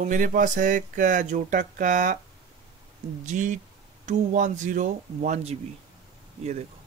तो मेरे पास है एक जोटक का G two one zero one G B ये देखो।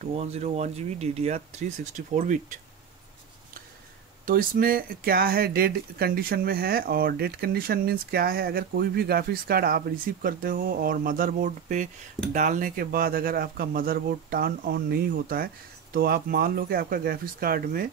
Two one zero one G B D D R three sixty four bit तो इसमें क्या है? डेड कंडीशन में है और डेड कंडीशन मीन्स क्या है? अगर कोई भी ग्राफिक्स कार्ड आप रिसीव करते हो और मदरबोर्ड पे डालने के बाद अगर आपका मदरबोर्ड टर्न ऑन नहीं होता है तो आप मान लो कि आपका ग्राफिक्स कार्ड में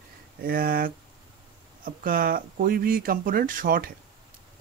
आपका कोई भी कंपोनेंट शॉर्ट है।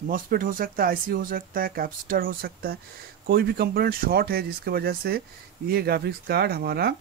मॉसपेट हो सकता है आईसी हो सकता है, कैपेसिटर हो सकता है, कोई भी कंपोनेंट शॉर्ट है, जिसके वजह से ये ग्राफिक्स कार्ड हमारा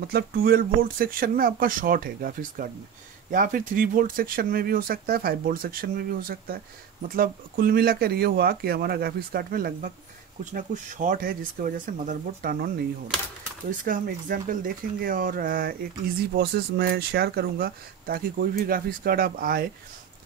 मतलब 12 वोल्ट सेक्शन में आपका शॉर्ट है ग्राफिक्स कार्ड में। या फिर थ्री वोल्ट सेक्शन में भी हो सकता है फाइव वोल्ट सेक्शन में भी हो सकता है। मतलब कुल मिलाकर ये हुआ कि हमारा ग्राफिक्स कार्ड में लगभग कुछ ना कुछ शॉर्ट है, जिसकी वजह से मदरबोर्ड टर्न ऑन नहीं हो रहा। तो इसका हम एग्ज़ाम्पल देखेंगे और एक ईजी प्रोसेस मैं शेयर करूँगा, ताकि कोई भी ग्राफिक्स कार्ड आप आए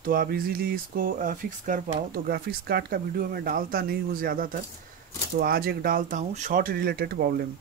तो आप इजीली इसको फिक्स कर पाओ। तो ग्राफिक्स कार्ड का वीडियो मैं डालता नहीं हूँ ज़्यादातर। तो आज एक डालता हूँ शॉर्ट रिलेटेड प्रॉब्लम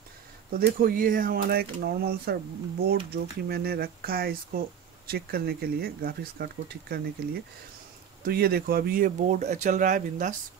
तो देखो, ये है हमारा एक नॉर्मल सा बोर्ड जो कि मैंने रखा है इसको चेक करने के लिए ग्राफिक्स कार्ड को ठीक करने के लिए। तो ये देखो, अभी ये बोर्ड चल रहा है बिंदास।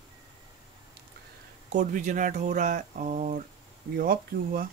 कोड भी जनरेट हो रहा है और ये ऑफ़ क्यों हुआ?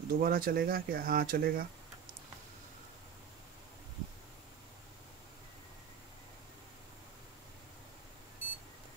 दोबारा चलेगा क्या? हाँ चलेगा।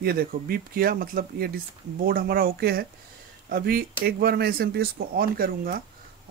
ये देखो बीप किया मतलब ये बोर्ड हमारा ओके है। अभी एक बार मैं एसएमपीएस को ऑन करूँगा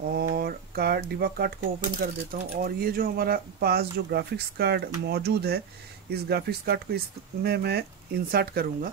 और कार्ड डिबा कार्ड को ओपन कर देता हूँ और ये जो हमारा पास जो ग्राफिक्स कार्ड मौजूद है, इस ग्राफिक्स कार्ड को इसमें मैं इंसर्ट करूँगा।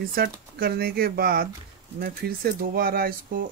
इंसर्ट करने के बाद मैं फिर से दोबारा इसको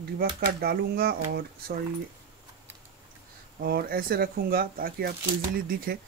डिबा कार्ड डालूँगा और सॉरी और ऐसे रखूँगा ताकि आपको इजीली दिखे।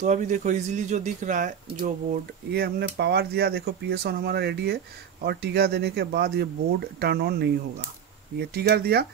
तो अभी देखो इजीली जो दिख रहा है, जो बोर्ड ये हमने पावर दिया। देखो पी एस ऑन हमारा रेडी है और टीका देने के बाद ये बोर्ड टर्न ऑन नहीं होगा। ये टीगर दिया,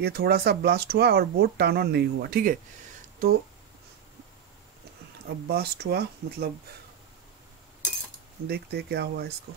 ये थोड़ा सा ब्लास्ट हुआ और बोर्ड टर्न ऑन नहीं हुआ, ठीक है? तो अब ब्लास्ट हुआ मतलब देखते क्या हुआ इसको।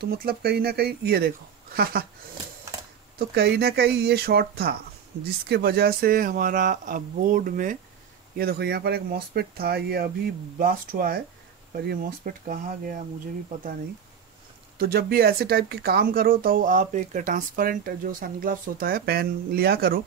तो मतलब कहीं ना कहीं, ये देखो तो कहीं ना कहीं ये शॉर्ट था, जिसके वजह से हमारा बोर्ड में ये देखो यहाँ पर एक मॉसपेट था ये अभी ब्लास्ट हुआ है पर ये मॉसपेट कहाँ गया मुझे भी पता नहीं। तो जब भी ऐसे टाइप के काम करो तो आप एक ट्रांसपेरेंट जो सनग्लाव्स होता है पहन लिया करो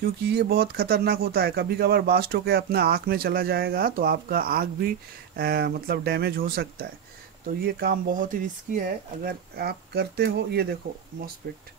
क्योंकि ये बहुत खतरनाक होता है। कभी कभार बास्ट होकर अपने आँख में चला जाएगा तो आपका आँख भी आ, मतलब डैमेज हो सकता है। तो ये काम बहुत ही रिस्की है। अगर आप करते हो ये देखो मॉसपेट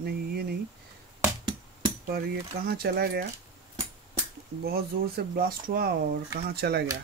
नहीं ये नहीं। पर ये कहाँ चला गया? बहुत ज़ोर से ब्लास्ट हुआ और कहाँ चला गया।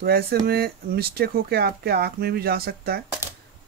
तो ऐसे में मिस्टेक हो के आपके आँख में भी जा सकता है।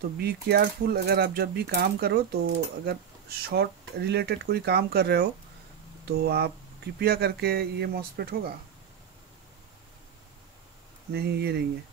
तो बी केयरफुल अगर आप जब भी काम करो तो अगर शॉर्ट रिलेटेड कोई काम कर रहे हो तो आप कृपया करके ये मॉसपेट होगा। नहीं, ये नहीं है।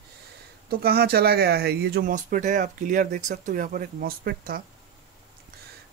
तो कहाँ चला गया है? ये जो मॉसपेट है, आप क्लियर देख सकते हो, यहाँ पर एक मॉसपेट था,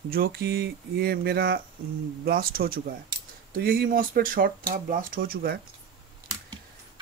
जो कि ये मेरा ब्लास्ट हो चुका है। तो यही मॉसपेट शॉर्ट था ब्लास्ट हो चुका है।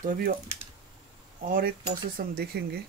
तो अभी और एक प्रोसेस हम देखेंगे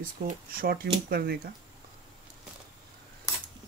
इसको शॉर्ट रिमूव करने का।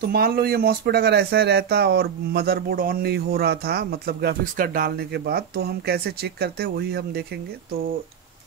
तो मान लो ये मॉसपेट अगर ऐसा ही रहता और मदरबोर्ड ऑन नहीं हो रहा था मतलब ग्राफिक्स कार्ड डालने के बाद तो हम कैसे चेक करते हैं, वही हम देखेंगे। तो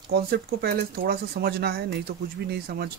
कॉन्सेप्ट को पहले थोड़ा सा समझना है, नहीं तो कुछ भी नहीं समझ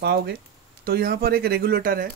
पाओगे। तो यहाँ पर एक रेगुलेटर है।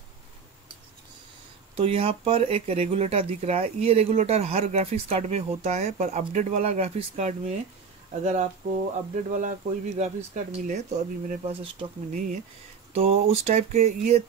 तो यहाँ पर एक रेगुलेटर दिख रहा है। ये रेगुलेटर हर ग्राफिक्स कार्ड में होता है, पर अपडेट वाला ग्राफिक्स कार्ड में अगर आपको अपडेट वाला कोई भी ग्राफिक्स कार्ड मिले तो अभी मेरे पास स्टॉक में नहीं है। तो उस टाइप के ये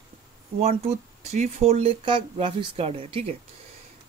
वन टू थ्री फोर लेक का ग्राफिक्स कार्ड है, ठीक है?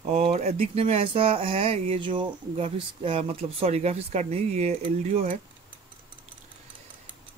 और दिखने में ऐसा है, ये जो ग्राफिक्स मतलब सॉरी ग्राफिक्स कार्ड नहीं, ये एलडीओ है।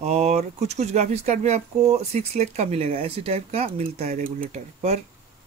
और कुछ कुछ ग्राफिक्स कार्ड में आपको सिक्स लेक का मिलेगा, ऐसी टाइप का मिलता है रेगुलेटर पर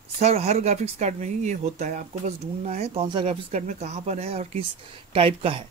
सर हर ग्राफिक्स कार्ड में ही ये होता है। आपको बस ढूंढना है कौन सा ग्राफिक्स कार्ड में कहाँ पर है और किस टाइप का है।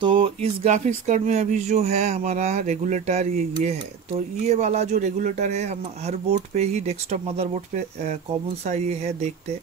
तो इस ग्राफिक्स कार्ड में अभी जो है हमारा रेगुलेटर ये ये है। तो ये वाला जो रेगुलेटर है हम हर बोर्ड पे ही डेस्कटॉप मदरबोर्ड पे कॉमन सा ये है देखते।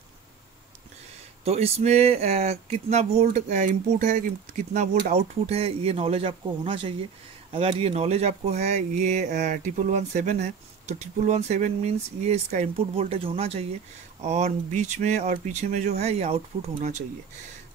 तो इसमें आ, कितना वोल्ट इनपुट है कि, कितना वोल्ट आउटपुट है ये नॉलेज आपको होना चाहिए। अगर ये नॉलेज आपको है ये ट्रिपल वन सेवन है तो ट्रिपल वन सेवन मीन्स ये इसका इनपुट वोल्टेज होना चाहिए और बीच में और पीछे में जो है ये आउटपुट होना चाहिए।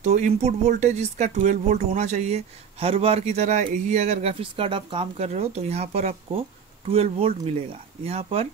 तो इनपुट वोल्टेज इसका 12 वोल्ट होना चाहिए। हर बार की तरह यही अगर ग्राफिक्स कार्ड आप काम कर रहे हो तो यहाँ पर आपको 12 वोल्ट मिलेगा। यहाँ पर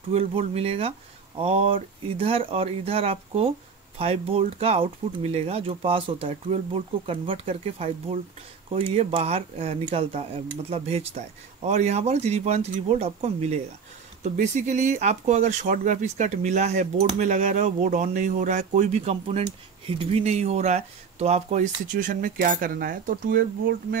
12 वोल्ट मिलेगा और इधर और इधर आपको 5 वोल्ट का आउटपुट मिलेगा, जो पास होता है। 12 वोल्ट को कन्वर्ट करके 5 वोल्ट को ये बाहर निकलता है मतलब भेजता है। और यहाँ पर 3.3 वोल्ट आपको मिलेगा। तो बेसिकली आपको अगर शॉर्ट ग्राफिक्स कार्ड मिला है बोर्ड में लगा रहा हो बोर्ड ऑन नहीं हो रहा है कोई भी कंपोनेंट हिट भी नहीं हो रहा है तो आपको इस सिचुएशन में क्या करना है? तो 12 वोल्ट में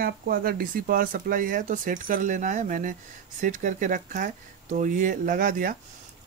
आपको अगर डीसी पावर सप्लाई है तो सेट कर लेना है। मैंने सेट करके रखा है तो ये लगा दिया।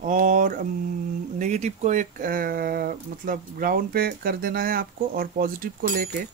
और नेगेटिव को एक आ, मतलब ग्राउंड पे कर देना है आपको और पॉजिटिव को लेके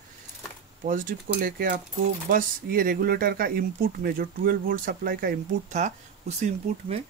पॉजिटिव को लेके आपको बस ये रेगुलेटर का इनपुट में जो 12 वोल्ट सप्लाई का इनपुट था उसी इनपुट में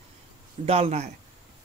डालना है।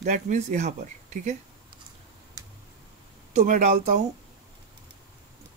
दैट मीन्स यहाँ पर, ठीक है? तो मैं डालता हूँ।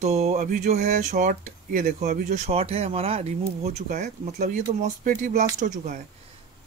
तो अभी जो है शॉर्ट ये देखो, अभी जो शॉर्ट है हमारा रिमूव हो चुका है। मतलब ये तो मॉस्पेट ही ब्लास्ट हो चुका है।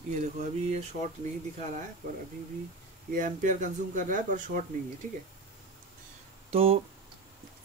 ये देखो, अभी ये शॉर्ट नहीं दिखा रहा है, पर अभी भी ये एम्पेयर कंज्यूम कर रहा है, पर शॉर्ट नहीं है, ठीक है? तो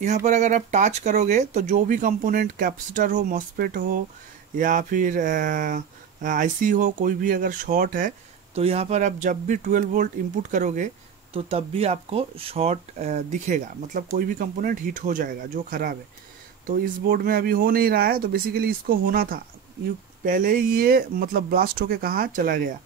यहाँ पर अगर आप टच करोगे तो जो भी कंपोनेंट कैपेसिटर हो मॉस्पेट हो, या फिर आईसी हो, कोई भी अगर शॉर्ट है तो यहाँ पर आप जब भी 12 वोल्ट इनपुट करोगे तो तब भी आपको शॉर्ट दिखेगा। मतलब कोई भी कंपोनेंट हीट हो जाएगा, जो ख़राब है। तो इस बोर्ड में अभी हो नहीं रहा है तो बेसिकली इसको होना था। यू, पहले ही ये मतलब ब्लास्ट होके कहाँ चला गया।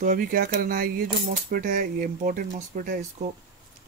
तो अभी क्या करना है, ये जो मॉस्पेट है, ये इम्पोर्टेंट मॉस्पेट है, इसको,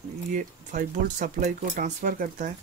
ये फाइव वोल्ट सप्लाई को ट्रांसफ़र करता है।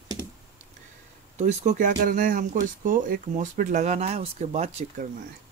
तो इसको क्या करना है, हमको इसको एक मॉस्पेट लगाना है, उसके बाद चेक करना है।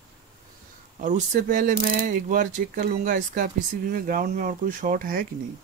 और उससे पहले मैं एक बार चेक कर लूँगा इसका पीसीबी में ग्राउंड में और कोई शॉर्ट है कि नहीं।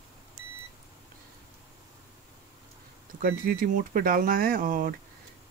तो कंटिन्यूटी मोड पे डालना है और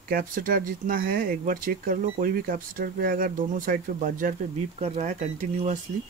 कैपेसिटर जितना है, एक बार चेक कर लो, कोई भी कैपेसिटर पे अगर दोनों साइड पे बाज़ार पे बीप कर रहा है कंटिन्यूसली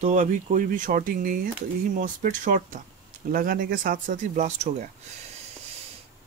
तो अभी कोई भी शॉर्टिंग नहीं है तो यही मॉसपेट शॉर्ट था। लगाने के साथ साथ ही ब्लास्ट हो गया।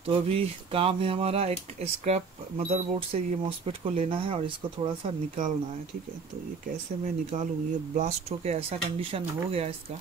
तो अभी काम है हमारा एक स्क्रैप मदरबोर्ड से ये मॉसपेट को लेना है और इसको थोड़ा सा निकालना है, ठीक है? तो ये कैसे मैं निकालूँ? ये ब्लास्ट होके ऐसा कंडीशन हो गया इसका।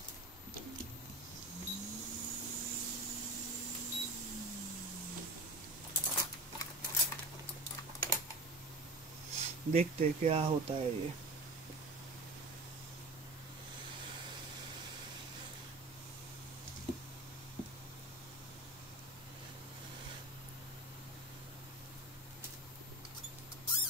देखते क्या होता है ये।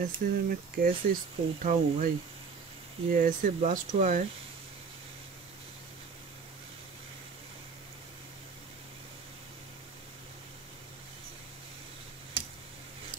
ऐसे में मैं कैसे इसको उठाऊं भाई? ये ऐसे ब्लास्ट हुआ है।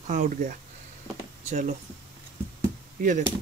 हाँ उठ गया। चलो। ये देखो।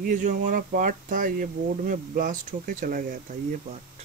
ये जो हमारा पार्ट था, ये बोर्ड में ब्लास्ट होके चला गया था, ये पार्ट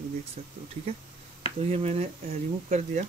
ये देख सकते हो, ठीक है? तो ये मैंने रिमूव कर दिया।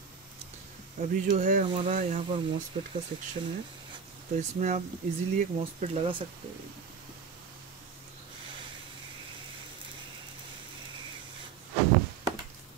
अभी जो है हमारा यहाँ पर मॉसपेट का सेक्शन है। तो इसमें आप इजीली एक मॉसपेट लगा सकते हो।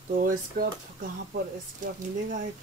तो स्क्रप कहाँ पर स्क्रप मिलेगा एक?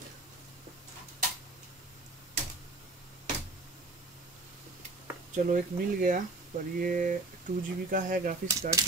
चलो एक मिल गया, पर ये टू जीबी का है ग्राफिक्स कार्ड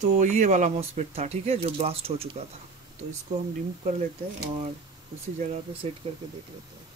तो ये वाला मॉसपेट था, ठीक है, जो ब्लास्ट हो चुका था। तो इसको हम रिमूव कर लेते हैं और उसी जगह पे सेट करके देख लेते हैं।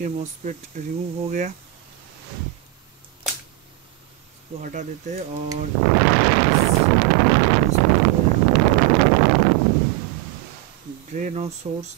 ये मॉसपेट रिमूव हो गया। इसको हटा देते हैं और ड्रेन और सोर्स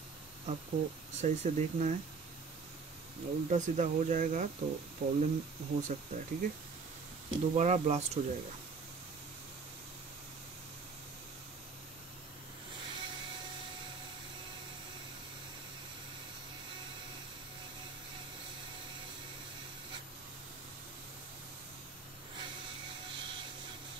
आपको सही से देखना है। उल्टा सीधा हो जाएगा तो प्रॉब्लम हो सकता है, ठीक है? दोबारा ब्लास्ट हो जाएगा।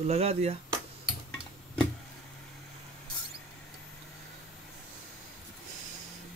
तो लगा दिया।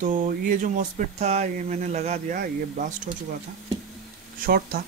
तो ये जो मॉसपेट था, ये मैंने लगा दिया। ये ब्लास्ट हो चुका था। शॉर्ट था।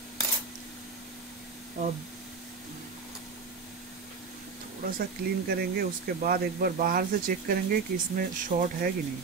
अब थोड़ा सा क्लीन करेंगे, उसके बाद एक बार बाहर से चेक करेंगे कि इसमें शॉर्ट है कि नहीं।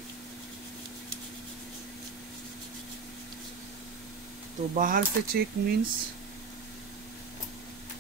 तो बाहर से चेक मीन्स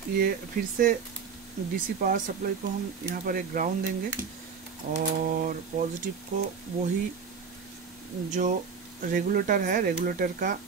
ये फिर से डीसी पावर सप्लाई को हम यहाँ पर एक ग्राउंड देंगे और पॉजिटिव को वही जो रेगुलेटर है रेगुलेटर का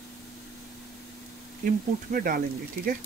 इनपुट में डालेंगे, ठीक है?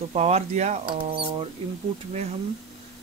तो पावर दिया और इनपुट में हम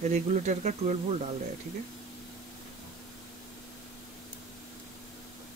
रेगुलेटर का 12 वोल्ट डाल रहे हैं, ठीक है?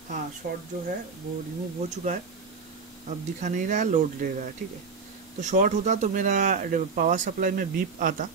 हाँ शॉर्ट जो है वो रिमूव हो चुका है। अब दिखा नहीं रहा है लोड ले रहा है, ठीक है? तो शॉर्ट होता तो मेरा पावर सप्लाई में बीप आता।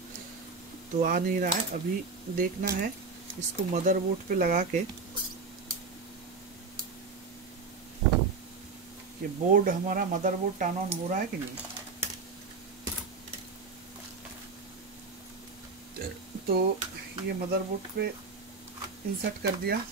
तो आ नहीं रहा है। अभी देखना है इसको मदरबोर्ड पे लगा के कि बोर्ड हमारा मदरबोर्ड टर्न ऑन हो रहा है कि नहीं। तो ये मदरबोर्ड पे इंसर्ट कर दिया।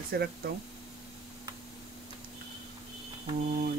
ऐसे रखता हूँ।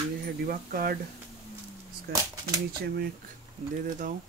ये है डिवाक कार्ड इसका नीचे में दे देता हूँ।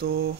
तो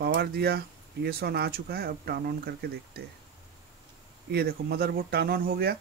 पावर दिया, ये ऑन आ चुका है, अब टर्न ऑन करके देखते हैं। ये देखो मदरबोर्ड टर्न ऑन हो गया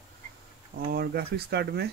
और ग्राफिक्स कार्ड में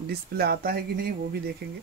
डिस्प्ले आता है कि नहीं वो भी देखेंगे।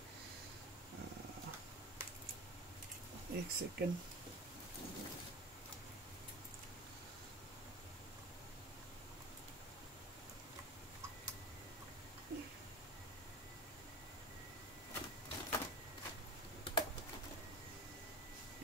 एक सेकंड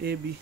ए बी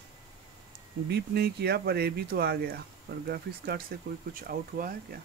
बीप नहीं किया, पर ए बी तो आ गया। पर ग्राफिक्स कार्ड से कोई कुछ आउट हुआ है क्या?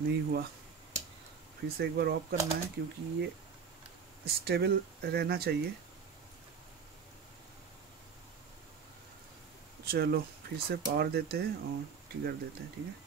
नहीं हुआ। फिर से एक बार ऑफ़ करना है, क्योंकि ये स्टेबल रहना चाहिए। चलो, फिर से पावर देते हैं और ट्रिगर देते हैं, ठीक है?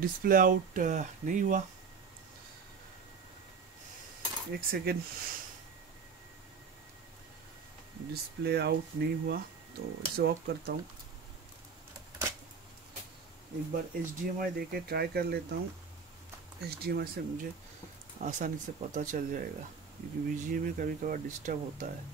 डिस्प्ले आउट नहीं हुआ। एक सेकेंड डिस्प्ले आउट नहीं हुआ तो इसे ऑफ़ करता हूँ। एक बार एच दे के ट्राई कर लेता हूँ। एच डी एम आई से मुझे आसानी से पता चल जाएगा, क्योंकि वी में कभी कभार डिस्टर्ब होता है।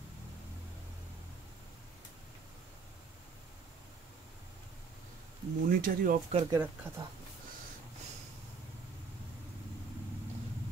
मोनिटर ही ऑफ़ करके रखा था।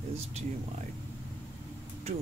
आई टू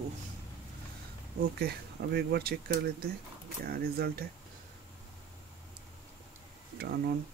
ओके अब एक बार चेक कर लेते हैं क्या रिज़ल्ट है। Turn on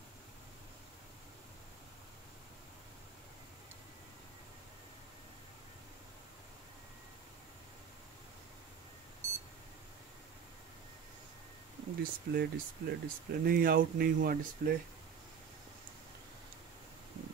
display display display नहीं आउट नहीं हुआ डिस्प्ले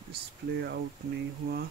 डिस्प्ले आउट नहीं हुआ।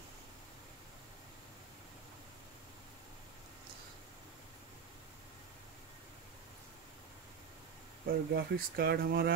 पर ग्राफिक्स कार्ड हमारा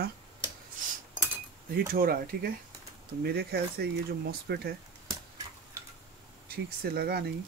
हीट हो रहा है, ठीक है? तो मेरे ख्याल से ये जो मॉसपेट है, ठीक से लगा नहीं।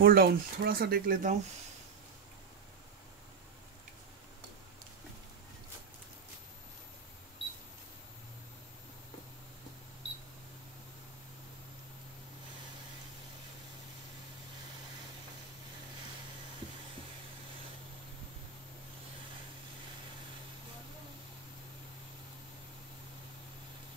होल्ड डाउन थोड़ा सा देख लेता हूँ।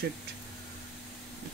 शिट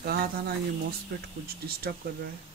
कहा था ना ये मॉसपेट कुछ डिस्टर्ब कर रहा है।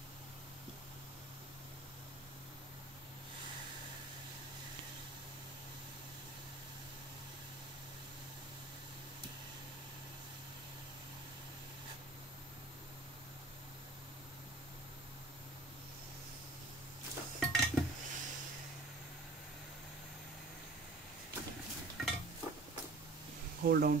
होल्ड ऑन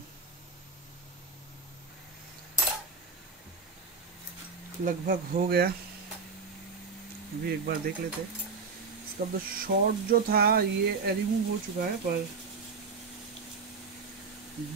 लगभग हो गया। अभी एक बार देख लेते इसका तो शॉर्ट जो था, ये रिमूव हो चुका है, पर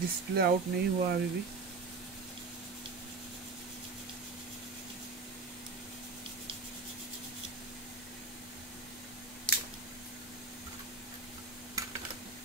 डिस्प्ले आउट नहीं हुआ अभी भी।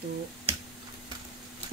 तो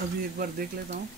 अभी एक बार देख लेता हूँ।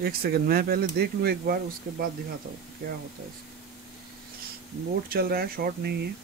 एक सेकंड, मैं पहले देख लूँ एक बार, उसके बाद दिखाता हूँ क्या होता है इसका। बोट चल रहा है शॉर्ट नहीं है।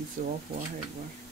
इसे ऑफ़ हुआ है एक बार।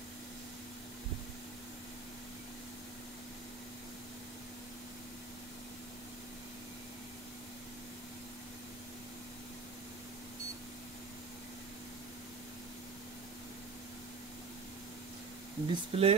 डिस्प्ले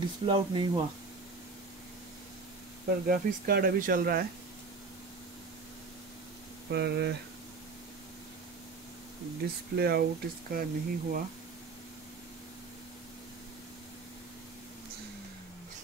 डिस्प्ले आउट नहीं हुआ। पर ग्राफिक्स कार्ड अभी चल रहा है। पर डिस्प्ले आउट इसका नहीं हुआ।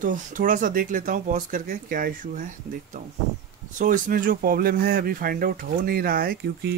तो थोड़ा सा देख लेता हूँ पॉज करके क्या इशू है देखता हूँ। सो so, इसमें जो प्रॉब्लम है अभी फाइंड आउट हो नहीं रहा है क्योंकि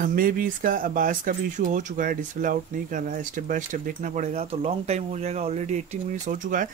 मे भी इसका बायस का भी इशू हो चुका है डिस्प्ले आउट नहीं कर रहा है स्टेप बाय स्टेप देखना पड़ेगा तो लॉन्ग टाइम हो जाएगा ऑलरेडी 18 मिनट्स हो चुका है।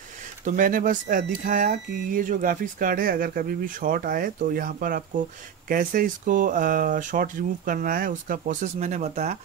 तो मैंने बस दिखाया कि ये जो ग्राफिक्स कार्ड है, अगर कभी भी शॉर्ट आए तो यहाँ पर आपको कैसे इसको शॉर्ट रिमूव करना है, उसका प्रोसेस मैंने बताया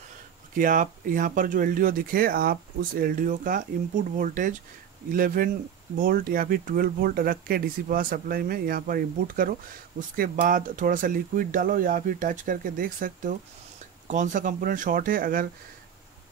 कि आप, यहाँ पर जो एलडीओ दिखे, आप उस एलडीओ का इनपुट वोल्टेज 11 वोल्ट या फिर 12 वोल्ट रख के डीसी पावर सप्लाई में यहाँ पर इनपुट करो। उसके बाद थोड़ा सा लिक्विड डालो या फिर टच करके देख सकते हो। कौन सा कंपोनेंट शॉर्ट है? अगर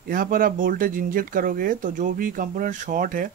यहाँ पर आप वोल्टेज इंजेक्ट करोगे तो जो भी कंपोनेंट शॉर्ट है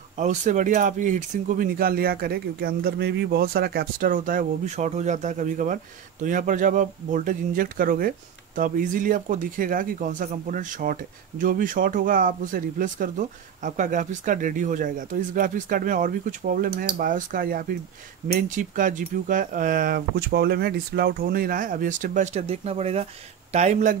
और उससे बढ़िया आप ये हीटसिंग को भी निकाल लिया करें क्योंकि अंदर में भी बहुत सारा कैप्स्टर होता है वो भी शॉर्ट हो जाता है कभी कभार तो यहाँ पर जब आप वोल्टेज इंजेक्ट करोगे तो अब इजीली आपको दिखेगा कि कौन सा कंपोनेंट शॉर्ट है। जो भी शॉर्ट होगा आप उसे रिप्लेस कर दो आपका ग्राफिक्स कार्ड रेडी हो जाएगा। तो इस ग्राफिक्स कार्ड में और भी कुछ प्रॉब्लम है बायोस का या फिर मेन चिप का जीपीयू का आ, कुछ प्रॉब्लम है डिस्प्ले आउट हो नहीं रहा है। अभी स्टेप बाय स्टेप देखना पड़ेगा टाइम लग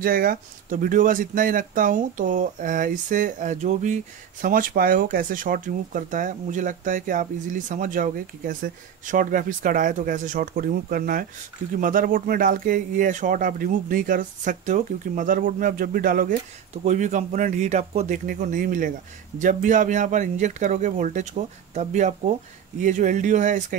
जाएगा। तो वीडियो बस इतना ही रखता हूँ। तो इससे जो भी समझ पाए हो कैसे शॉर्ट रिमूव करता है, मुझे लगता है कि आप इजीली समझ जाओगे कि कैसे शॉर्ट ग्राफिक्स कार्ड आए तो कैसे शॉर्ट को रिमूव करना है। क्योंकि मदरबोर्ड में डाल के ये शॉर्ट आप रिमूव नहीं कर सकते हो, क्योंकि मदरबोर्ड में आप जब भी डालोगे तो कोई भी कंपोनेंट हीट आपको देखने को नहीं मिलेगा। जब भी आप यहाँ पर इंजेक्ट करोगे वोल्टेज को, तब भी आपको ये जो एलडीओ है, इसका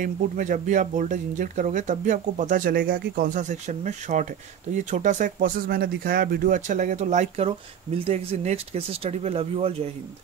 इनपुट में जब भी आप वोल्टेज इंजेक्ट करोगे, तब भी आपको पता चलेगा कि कौन सा सेक्शन में शॉर्ट है। तो ये छोटा सा एक प्रोसेस मैंने दिखाया, वीडियो अच्छा लगे तो लाइक करो। मिलते हैं किसी नेक्स्ट केस स्टडी पे। लव यू ऑल जय हिंद।